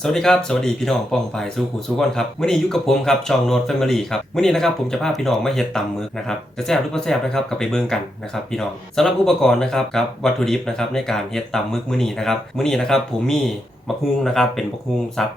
สวัสดีครับ สวัสดีพี่น้องป้องไปสู่ขู่สู่ก้อนครับมื่อนี้ยู่กับผมครับช่องโนดแฟมิลี่ครับมื่อนี้นะครับผมจะพาพี่น้องมาเฮ็ดตำมือนะครับจะแซ่บหรือบ่แซ่บนะครับก็ไปเบิ่งกันนะครับพี่น้องสำหรับอุปกรณ์นะครับกับวัตถุดิบนะครับในการเฮ็ดตำมึกมื้อนี้นะครับมื้อนี้นะครับผมมีมะฮุ่งนะครับเป็นมะฮุ่งซับ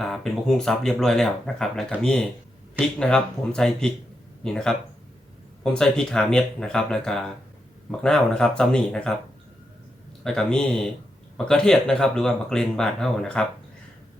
อ่าเป็นมะฮุ่งซับเรียบร้อยแล้วนะครับแล้วก็มีพริกนะครับ ผมใส่พริกนี่นะครับ ผมใส่พริกหาเม็ดนะครับแล้วก็มะนาวนะครับซ้ำนี่นะครับแล้วก็มีมะเขือเทศนะครับ หรือว่าบักเลนบ้านเฮานะครับ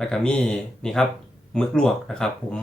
แล้วก็มีนี่ครับหมึกลวกนะครับ ผม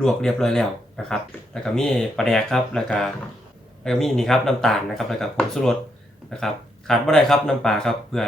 ลวกเรียบร้อยแล้วนะครับ แล้วก็มีปลาแดกครับ แล้วก็แล้วก็มีนี่ครับน้ำตาลนะครับ แล้วก็ผงชูรสนะครับ ขาดไม่ได้ครับน้ำปลาครับเพื่อ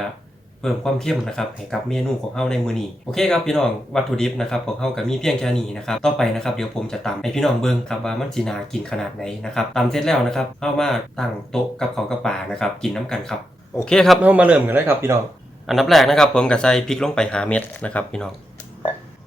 เพิ่มความเข้มนะครับให้กับเมนูของเฮาในมื้อนี้โอเคครับพี่น้องวัตถุดิบนะครับของเฮาก็มีเพียงแค่นี้นะครับต่อไปนะครับเดี๋ยวผมจะตำให้พี่น้องเบิ่งครับว่ามันสินากินขนาดไหนนะครับตำเสร็จแล้วนะครับเฮามาตั้งโต๊ะกับเขากับปลานะครับกินน้ำกันครับโอเคครับเฮามาเริ่มกันเลยครับพี่น้อง อันดับแรกนะครับ ผมก็ใส่พริกลงไปหาเม็ดนะครับพี่น้อง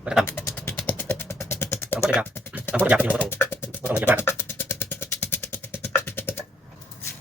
แล้วก็ตำตำก็จะยับตำก็จะยับพี่น้องก็ต้องก็ต้องยับมาก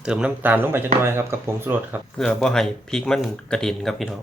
เติมน้ำตาลลงไปจักหน่อยครับกับผงชูรสครับ เพื่อบ่ให้พริกมันกระเด็นครับพี่น้อง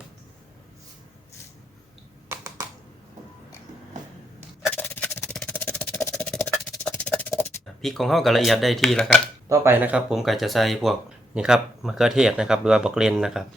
พริกของเฮาก็ละเอียดได้ที่แล้วครับ ต่อไปนะครับ ผมก็จะใส่พวกนี่ครับมะเขือเทศนะครับหรือว่าบักเลนนะครับ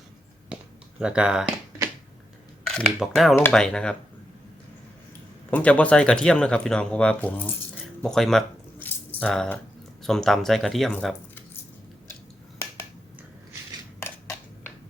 แล้วก็บีบบอกหน้าวลงไปนะครับ ผมจะบ่ใส่กระเทียมนะครับพี่น้องเพราะว่าผมบ่ค่อยมักอ่าสมตำใส่กระเทียมครับ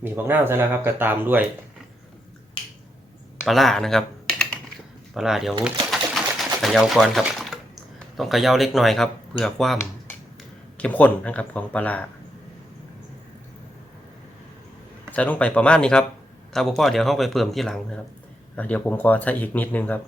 มีบอกหน้าใส่แล้วครับก็ตามด้วยปลานะครับปลาเดี๋ยวเขย่าก่อนครับ ต้องเขย่าเล็กหน้อยครับ เพื่อความเข้มข้นนะครับของปลา ร้าใส่ลงไปประมาณนี้ครับ ถ้าบ่พอเดี๋ยวเข้าไปเพิ่มที่หลังนะครับเดี๋ยวผมขอใส่อีกนิดนึงครับ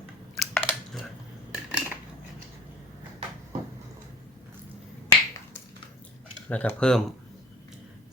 แล้วก็เพิ่ม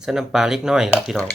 เส้นน้ำปลาเล็กน้อยครับพี่น้อง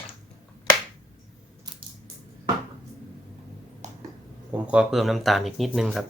ผมขอเพิ่มน้ำตาลอีกนิดนึงครับ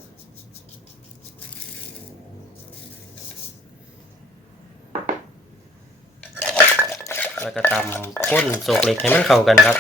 แล้วก็ตำข้นโศกเหล็กให้มันเข้ากันครับ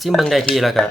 ซิมเบิ่งได้ที่แล้วก็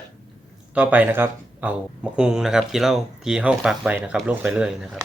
ต่อไปนะครับ เอามะฮุงนะครับ ที่เล่าที่เฮ้าฝากใบนะครับลงไปเลยนะครับ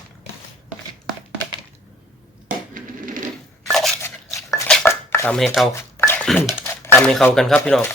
ตำให้เข้าตำให้เข้ากันครับพี่น้อง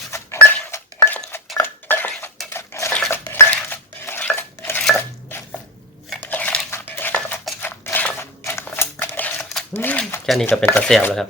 แค่นี้ก็เป็นตะแซวแล้วครับ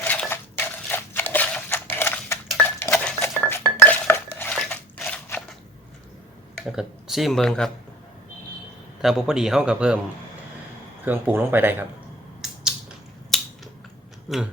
แล้วก็ซีมเบิงครับ ถ้าบุพอดีเข้ากับเพิ่ม เครื่องปรุงลงไปได้ครับ อืม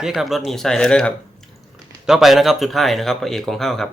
เคครับรสนี้ใส่ได้เลยครับ ต่อไปนะครับสุดท้ายนะครับพระเอกของข้าวครับ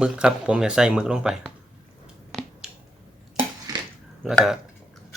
มึกครับ ผมจะใส่มึกลงไป แล้วก็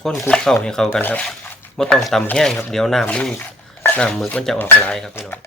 ข้นคลุกเข้าให้เข้ากันครับไม่ต้องตำแห้งครับ เดี๋ยวน้ำนี่น้ำมึกมันจะออกลายครับพี่น้อง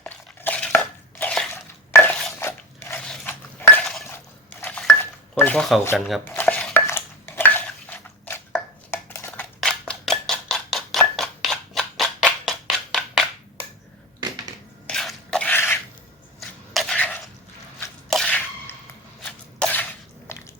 ข้นพอเข้ากันครับ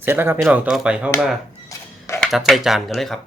เสร็จแล้วครับพี่น้องต่อไปเข้ามา จัดใส่จานกันเลยครับ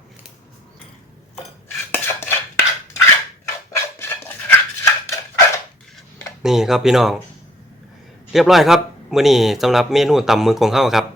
นี่ครับพี่น้อง เรียบร้อยครับมื้อนี้สำหรับเมนูตำมือของเฮาครับ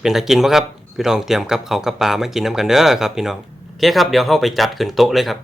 เป็นตะกินปะครับพี่น้องเตรียมกับเขาวกับปลามากินน้ำกันเด้อครับพี่น้องโอเคครับเดี๋ยวเฮาไปจัดขึ้นโต๊ะเลยครับ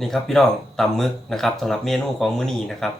นี่ครับพี่น้องตำมึกนะครับสำหรับเมนูของมื้อนี้นะครับ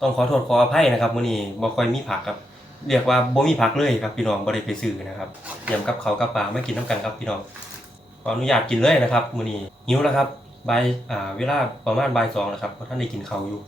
ต้องขอโทษขออภัยนะครับมื้อนี้บ่ค่อยมีผักครับ เรียกว่าบ่มีผักเลยครับพี่น้องบ่ได้ไปซื้อนะครับเตรียมกับเขากับปลาไม่กินน้ำกันครับพี่น้องขออนุญาตกินเลยนะครับมื้อนี้หิวแล้วครับบ่ายอ่าเวลาประมาณบ่ายสองนะครับเพราะท่านได้กินเขาอยู่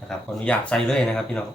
นะครับขออนุญาตใส่เลยนะครับพี่น้อง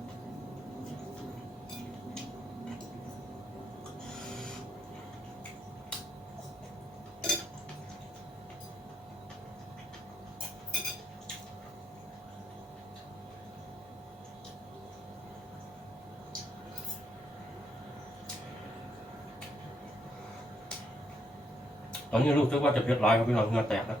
ตอนนี้รู้สึกว่าจะเผ็ดร้ายครับพี่น้องเหงื่อแตกแล้ว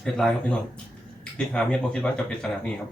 เผ็ดลายครับพี่น้องพริกหาเม็ดบอกคิดว่าจะเป็ดขนาดนี้ครับ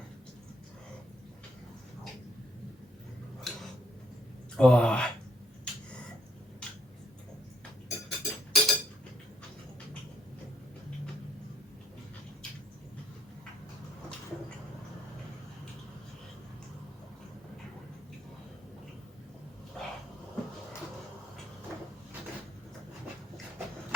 โอ้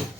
ย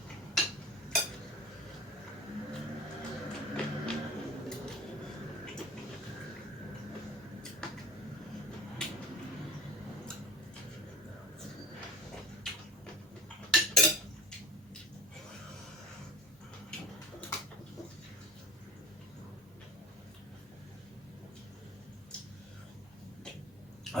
เอา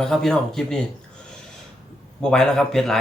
ละครับพี่น้องคลิปนี้บวไหว้แล้วครับเพชรหล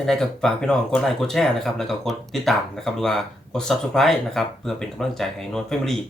จังได้กับฝากพี่น้องกดไลค์กดแชร์นะครับแล้วก็กดติดตามนะครับหรือว่ากด subscribe นะครับเพื่อเป็นกำลังใจให้น้ตแฟมิลี่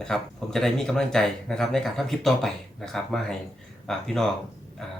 นะครับผมจะได้มีกำลังใจนะครับในการทำคลิปต่อไปนะครับมาให้พี่น้อง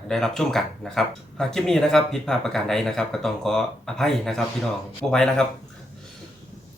ได้รับชมกันนะครับหากคลิปนี้นะครับผิดพลาดประการใดนะครับ ก็ต้องขออภัยนะครับพี่น้องบ่ไหว้แล้วครับ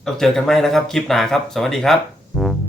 เอาเจอกันไหมนะครับคลิปหน้าครับ สวัสดีครับ